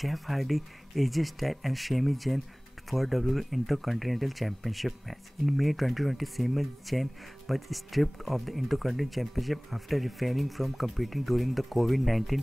Jeff Hardy, AJ Styles, and Sami Zayn for WWE Intercontinental Championship match. In May 2020, Sami Zayn was stripped of the Intercontinental Championship after refraining from competing during the COVID-19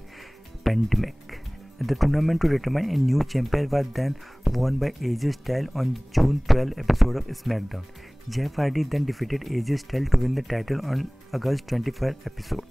pandemic. The tournament to determine a new champion was then won by AJ Styles on June 12 episode of SmackDown. Jeff Hardy then defeated AJ Styles to win the title on August 21 episode.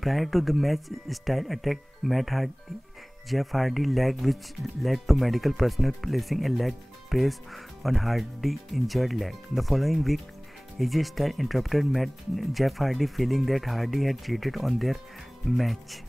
Prior to the match, Styles attacked Matt Hardy, Jeff Hardy leg which led to medical personnel placing a leg brace on Hardy injured leg. The following week, AJ Styles interrupted Matt, Jeff Hardy feeling that Hardy had cheated on their match.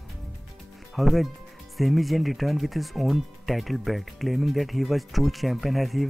However, Sami Zayn returned with his own title belt, claiming that he was true champion as he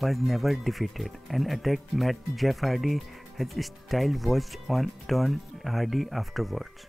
was never defeated, and attacked Matt Jeff Hardy as Style watched on turned Hardy afterwards.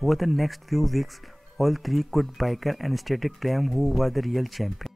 Over the next few weeks, all three could biker and stated claim who was the real champion.